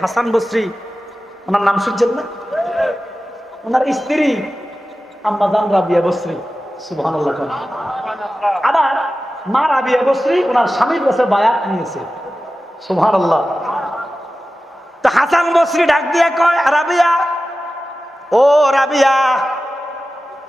হাসান বসরি, ওনার নাম শুনছেন না? ওনার স্ত্রী আম্মাজান রাবিয়া বসরি সুবহান আবার মা রাবিয়া বসরি, ওনার স্বামীর কাছে বায়াত নিয়েছে সুবহান আল্লাহ তো হাসান বসরি ডাক দিয়ে কয়, রাবিয়া, ও রাবিয়া,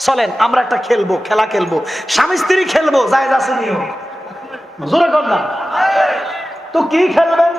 চলেন, আমরা একটা খেলব, খেলা খেলব, স্বামী স্ত্রী খেলব যায় যাচ্ছে নিও জোরে কর না। তো কি খেলবেন?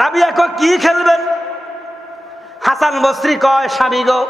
রাবিয়া কয় কি খেলবেন? হাসান বস্রি কয়, স্বামী গো,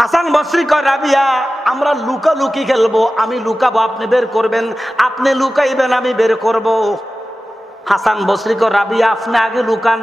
হাসান বস্রি কয়, রাবিয়া, আমরা লুকা লুকি খেলব, আমি লুকাবো, আপনি বের করবেন, আপনি লুকাইবেন, আমি বের করব। হাসান বস্রি কয়, রাবিয়া, আপনি আগে লুকান।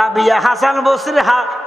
রাবিয়া হাসান বসির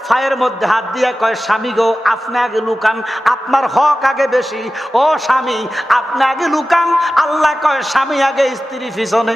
ফায়ের মধ্যে হাত দিয়া কয়, স্বামী গো, আপনি আগে লুকান, আপনার হক আগে বেশি। ও স্বামী, আপনি আগে লুকান। আল্লাহ কয়, স্বামী আগে স্ত্রী পিছনে।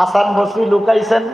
হাসান বসরি লুকাইছেন।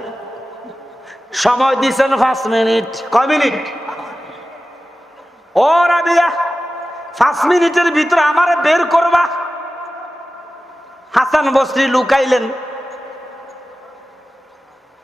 সময় দিছেন পাঁচ মিনিট। কয় মিনিট? ও রাবিয়া পাঁচ মিনিটের ভিতরে আমারে বের করবা। হাসান বসরি লুকাইলেন।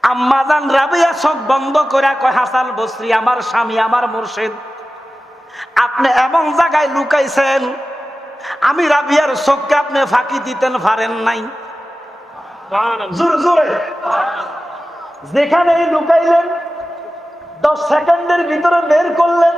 আম্মাজান রাবিয়া চোখ বন্ধ করে কয় হাসান বসরি আমার স্বামী আমার মুর্শিদ আপনি এমন জায়গায় লুকাইছেন আমি রাবিয়ার চোখকে আপনি ফাঁকি দিতেন পারেন নাই। যেখানে লুকাইলেন, দশ সেকেন্ডের ভিতরে বের করলেন।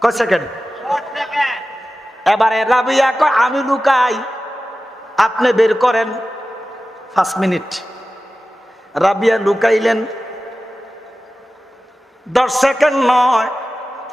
কয় সেকেন্ড? এবারে রাবিয়া কয়, আমি লুকাই, আপনি বের করেন। পাঁচ মিনিট। রাবিয়া লুকাইলেন। দশ সেকেন্ড নয়,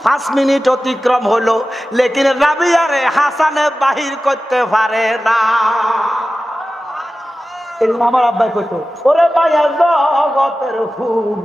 পাঁচ মিনিট অতিক্রম হলো, লেকিন রাবিয়ারে হাসানে বাহির করতে পারে না। এই জন্য আমার আব্বাই কইতো ওরে মাইয়া জগতের ফুল।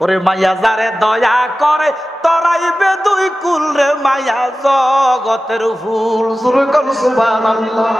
ওরে মাইয়া যারে দয়া করে তরাইবে দুই কুল রে মাইয়া জগতের ফুল। সুরে সুবহানাল্লাহ।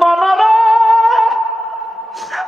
মনরে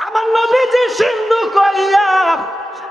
আমার নবীজি সিন্ধু কইয়া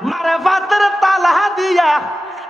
মারে ফাতের তালা দিয়া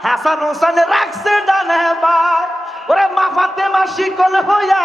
হাসান হোসেন রাখছে ডানে ভাই ওরে মা ফাতেমা শিকল হইয়া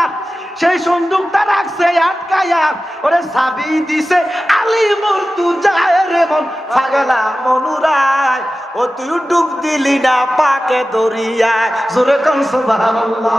সেই সন্দুকটা রাখছে আটকায়া ওরে সাবি দিছে আলী মর্তু যায় রে মন। পাগলা মনুরায়, ও তুই ডুব দিলি না পাকে দরিয়ায়। জোরে কম সুবহানাল্লাহ।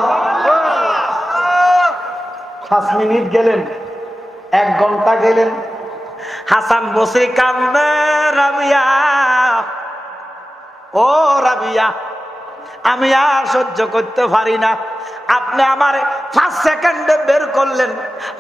পাঁচ মিনিট গেলেন, এক ঘণ্টা গেলেন। হাসান বসে কান্দে রাবিয়া ও রাবিয়া আমি আর সহ্য করতে পারি না। আপনি আমার পাঁচ সেকেন্ডে বের করলেন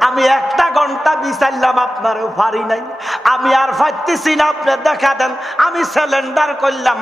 আমি একটা ঘণ্টা বিচারলাম আপনার পারি নাই। আমি আর পাইতেছি না আপনি দেখা দেন আমি সিলিন্ডার করলাম।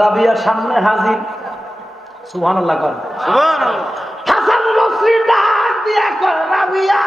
রাবিয়ার সামনে হাজির। সুবহানাল্লাহ কর। হাসান বসরি ডাক দিয়া কর রাবিয়া।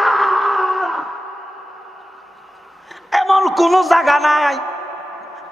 এমন কোন জায়গা নাই।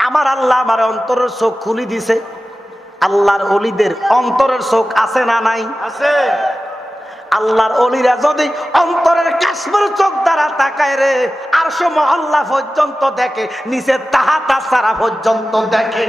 আমার আল্লাহ আমার অন্তরের চোখ খুলি দিছে। আল্লাহর অলিদের অন্তরের চোখ আছে না নাই? আছে। আল্লাহর অলিরা যদি অন্তরের কাশ্মীর চোখ দ্বারা তাকায় রে আর সময় পর্যন্ত দেখে নিচে তাহা তাছাড়া পর্যন্ত দেখে।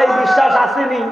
এই বিশ্বাস আসেনি?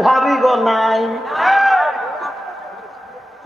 উহাবি গো নাই।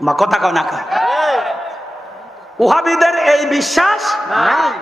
মা কথা কয় না উহাবিদের এই বিশ্বাস নাই।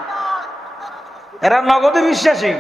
এরা নগদে বিশ্বাসী।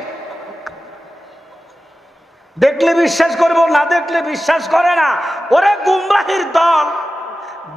দেখলে বিশ্বাস করব, না দেখলে বিশ্বাস করে না। ওরে গুমরাহির দল।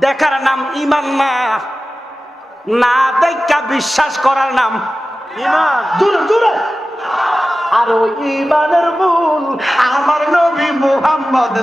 দেখার নাম ইমান না। না দেখা বিশ্বাস করার নাম ইমান। আর ওই ইমানের মূল আমার নবী মুহাম্মদ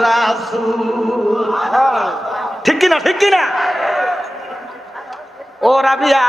ঠিক কিনা ঠিক কিনা? ও রাবিয়া,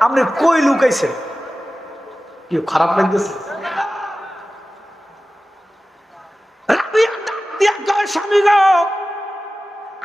আপনি কই লুকাইছেন? কি খারাপ লাগতেছে?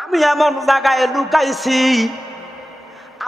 আমি এমন জায়গায় লুকাইছি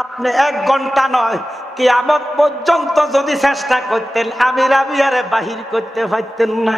আপনি এক ঘণ্টা নয় কি আমার পর্যন্ত যদি চেষ্টা করতেন আমি রাবি রাবিয়ারে বাহির করতে পারতেন না।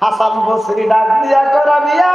হাসান বসরি ডাক দিয়া কয়, রাবিয়া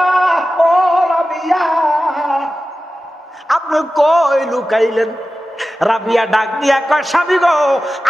ও রাবিয়া আপনি কই লুকাইলেন? রাবিয়া ডাক দিয়া কয় স্বামী গো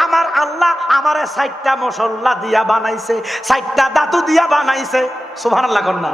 আমার আল্লাহ আমারে সাইটটা মশলা দিয়া বানাইছে সাইটটা দাতু দিয়া বানাইছে। সুবহানাল্লাহ কন্যা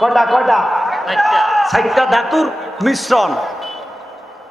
কয়টা কয়টা? সাইটটা ধাতুর মিশ্রণ।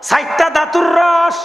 সাইটটা ধাতুর রস।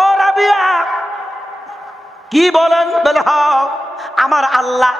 ও রাবিয়া কি বলেন? বলে হ আমার আল্লাহ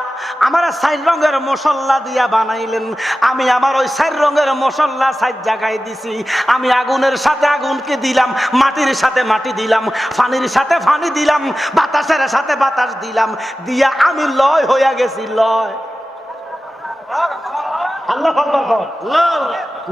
আমার সাইড রঙের মশল্লা দিয়া বানাইলেন। আমি আমার ওই সাইড রঙের মশল্লা সাইড জায়গায় দিছি। আমি আগুনের সাথে আগুনকে দিলাম, মাটির সাথে মাটি দিলাম, ফানির সাথে ফানি দিলাম, বাতাসের সাথে বাতাস দিলাম। দিয়া আমি লয় হইয়া গেছি, লয়।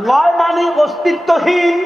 লয় মানে অস্তিত্বহীন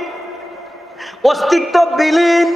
অস্তিত্ব বিলীন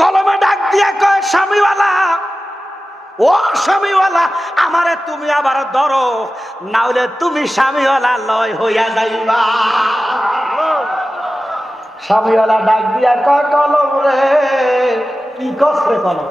কলমে ডাক দিয়া কয়, স্বামীওয়ালা ও স্বামীওয়ালা, আমারে তুমি আবার ধরো, নাহলে তুমি স্বামীওয়ালা লয় হইয়া যাইবা। স্বামীওয়ালা ডাক দিয়া কয়, কলম রে, কি কষ্ট রে কলম?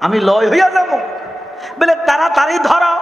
আমি লয় হইয়া যাব। বলে, তাড়াতাড়ি ধরো।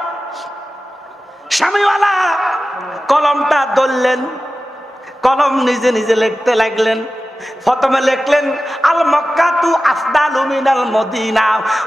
স্বামীওয়ালা কলমটা ধরলেন, কলম নিজে নিজে লিখতে লাগলেন। প্রথমে লিখলেন, আল মক্কা তু আফদাল মিনাল মদিনা।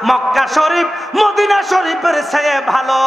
মক্কা শরীফ, মদিনা শরীফের সে ভালো।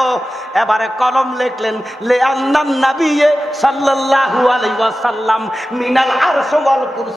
এবারে কলম লিখলেন লে আন্নান নাবিয়ে সাল্লাল্লাহু আলাইহি ওয়াসাল্লাম মিনাল আরশ ওয়াল কুরসি।